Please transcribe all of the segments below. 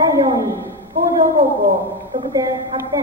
第4位北条高校得点8点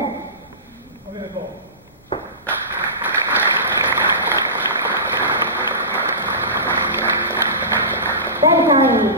おめでとう。第3位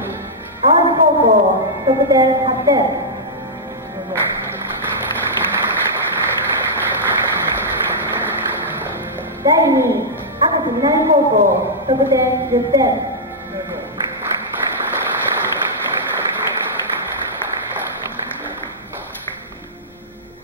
淡路高校得点8点おめでとう。第2位明石南高校得点10点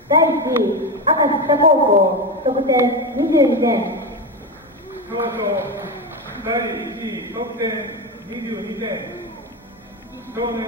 第1位明石北高校得点22点表彰第1位得点22点。少年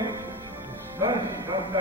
男子団体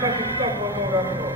高知北高等学校。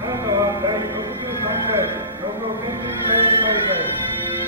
あなたは第63回兵庫県立体育大会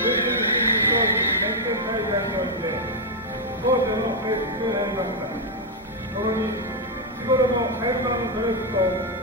VCC 競技選挙大会において当初の成績をやりました。共に日頃の早場の努力と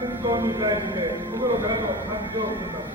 戦闘に対して心からの感情を送ります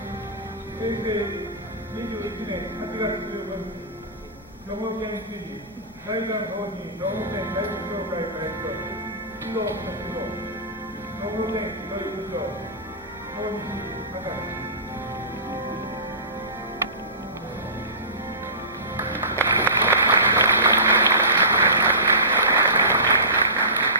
平成21年8月15日兵庫県知事財団法人兵庫県財務協会会長指導局長兵庫県教育長大西隆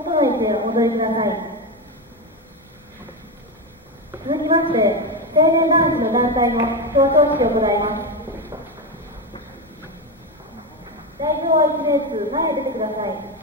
整えてお戻りください。続きまして青年男子の団体の表彰式を行います。代表は1列前へ出てください。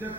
表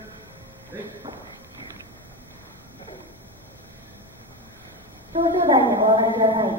彰台にお上がりください。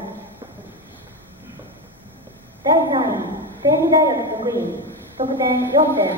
第3位天理大学職員得点4点。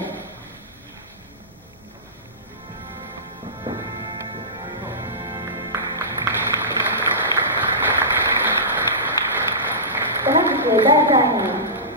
同じく第3位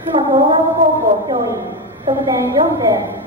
妻総合高校教員得点4点。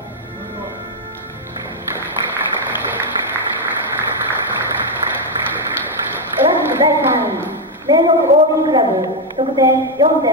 明北 OB クラブ得点4点。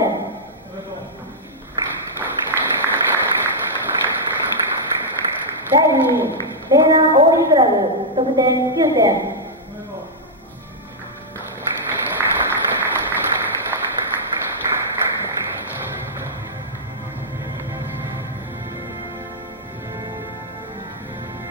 第2位明南 OB クラブ得点9点。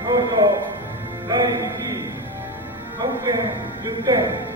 表彰第1位得点10点。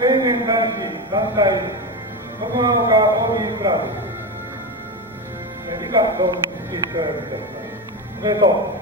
青年男子団体徳川岡 OB クラブ理科動物地域協力隊おめでとう。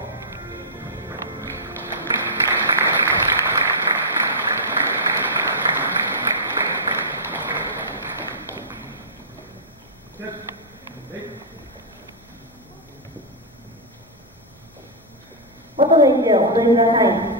元の位置でお戻りください。